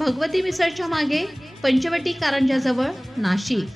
भगवती मिसळच्या मागे पंचवटी कारंजाजवळ नाशिक.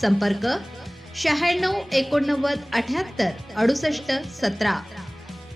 संपर्क शहाण्णव एकोणनव्वद अठ्याहत्तर अडुसष्ट सतरा.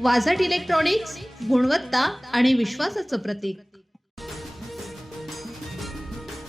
वाझट इलेक्ट्रॉनिक्स गुणवत्ता आणि विश्वासाचं प्रतीक.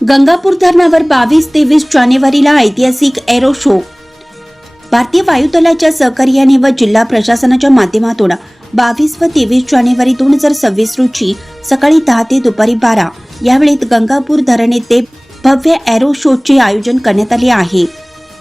गंगापूर धरणावर बावीस तेवीस जानेवारीला ऐतिहासिक एरो शो भारतीय वायुदलाच्या सहकार्याने व जिल्हा प्रशासनाच्या माध्यमातून बावीस व तेवीस जानेवारी दोन हजार सव्वीस रोजी सकाळी दहा ते दुपारी बारा. यावेळी गंगापूर धरण येथे भव्य एरो शोचे आयोजन करण्यात आले आहे.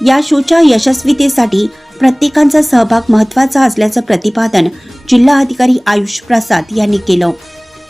या शोच्या यशस्वीतेसाठी प्रत्येकांचा सहभाग महत्त्वाचा असल्याचं प्रतिपादन जिल्हा अधिकारी आयुष प्रसाद यांनी केलं.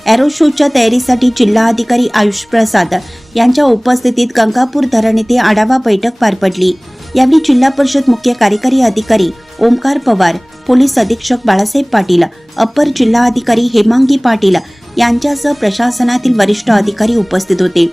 एरो शोच्या तयारीसाठी जिल्हा अधिकारी आयुष प्रसाद यांच्या उपस्थितीत गंगापूर धरण येथे आढावा बैठक पार पडली. यावेळी जिल्हा परिषद मुख्य कार्यकारी अधिकारी ओमकार पवार पोलीस अधीक्षक बाळासाहेब पाटील अप्पर जिल्हा अधिकारी हेमांगी पाटील यांच्यासह प्रशासनातील वरिष्ठ अधिकारी उपस्थित होते.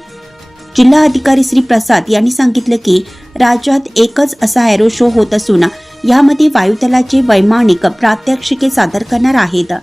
जिल्हा अधिकारी श्री प्रसाद यांनी सांगितलं की राज्यात एकच असा एरो शो होत असून यामध्ये वायुदलाचे वैमानिक प्रात्यक्षिके सादर करणार आहेत.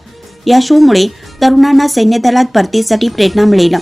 या शोमुळे तरुणांना सैन्यदलात भरतीसाठी प्रेरणा मिळेल.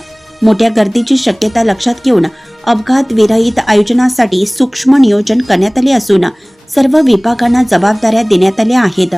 मोठ्या गर्दीची शक्यता लक्षात घेऊन अपघात विरहित आयोजनासाठी सूक्ष्म नियोजन करण्यात आले असून सर्व विभागांना जबाबदाऱ्या देण्यात आल्या आहेत.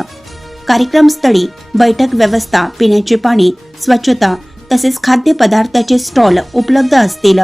कार्यक्रमस्थळी बैठक व्यवस्था पिण्याचे पाणी स्वच्छता तसेच खाद्यपदार्थाचे स्टॉल उपलब्ध असतील.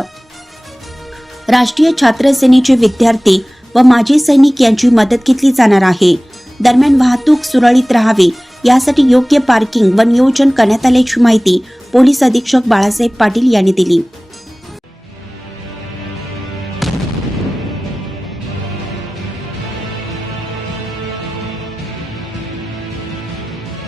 राष्ट्रीय छात्र सेनेचे विद्यार्थी व माजी सैनिक यांची मदत घेतली जाणार आहे. दरम्यान वाहतूक सुरळीत राहावी यासाठी योग्य पार्किंग व नियोजन करण्यात आल्याची माहिती पोलीस अधीक्षक बाळासाहेब पाटील यांनी दिली.